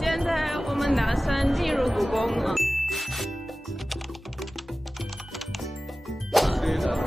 现在我们打算进入故宫了。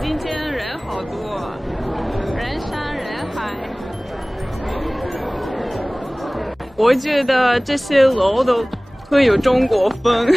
今天人好多，人山人海。我觉得这些楼都很有中国风，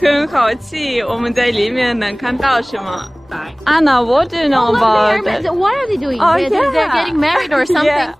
很好奇。我们在里面能看到什么？Anna, what do you know Look, about they're, it? what are they doing? Oh, they're, they're yeah. getting married or something. Yeah.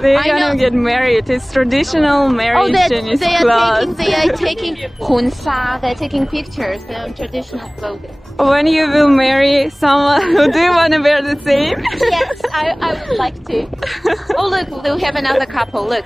They're I gonna know. get married. It's traditional Oh, marriage they're, Chinese they are taking they are taking hunsa. They're taking pictures. They're traditional clothing. When you will marry someone, do you want to wear the same? yes, I, I would like to. Oh look, we have another couple. Look.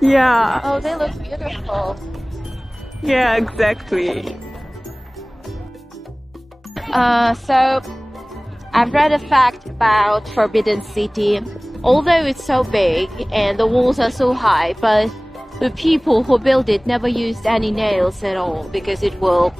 yeah, Oh, they look beautiful. yeah, exactly. Uh, so I've read a fact about Forbidden City. Although it's so big and the walls are so high, but the people who built it never used any nails at all because it will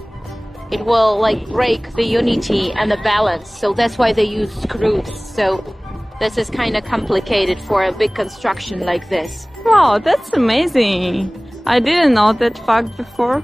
it will like break the unity and the balance. So that's why they use screws. So this is kind of complicated for a big construction like this. Wow, that's amazing. I didn't know that fact before.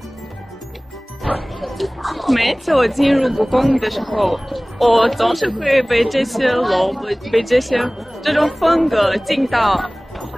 每次我进入故宫的时候，我总是会被这些楼、被被这些这种风格惊到，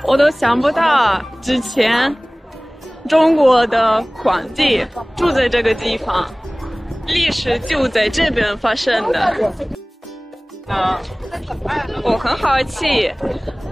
我都想不到之前中国的皇帝住在这个地方，历史就在这边发生的。我很好奇，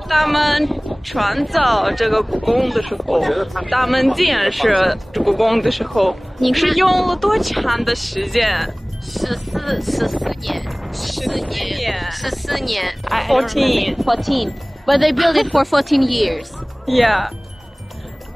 他们创造这个故宫的时候，他们建设故宫的时候，你是用了多长的时间？十四十四年，十四年十四年 Fourteen. Fourteen. But they built it for fourteen years. Yeah.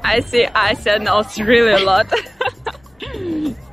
I see. I said no. It's really a lot.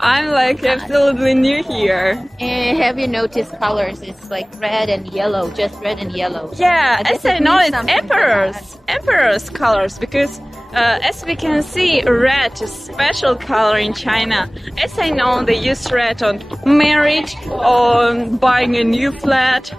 I'm like absolutely new here. And have you noticed colors? It's like red and yellow, just red and yellow. Yeah, I as I know, it's emperor's emperor's colors because uh, as we can see, red is special color in China. As I know, they use red on marriage, on buying a new flat,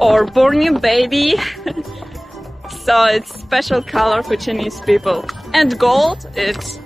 or born a baby. so it's special color for Chinese people. And gold, it's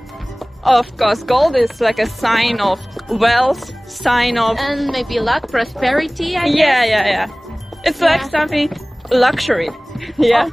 of course gold is like a sign of wealth, sign of And maybe luck, prosperity, I yeah, guess. yeah, yeah. It's like something luxury. Yeah.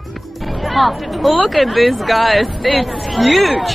Huh. Look at this, guys. It's huge.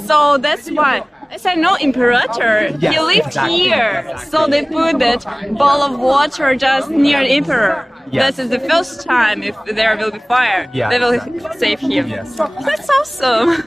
so that's why. As I no Imperator, he lived exactly. here. So they put that ball of water just near the Emperor. Yes. This is the first time if there will be fire, Yeah, they will exactly. save him. Yes. That's awesome.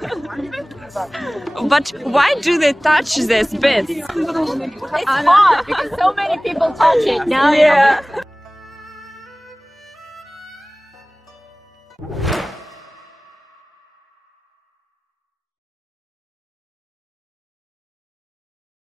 but why do they touch this bit? It's hard because so many people touch it now. Yeah.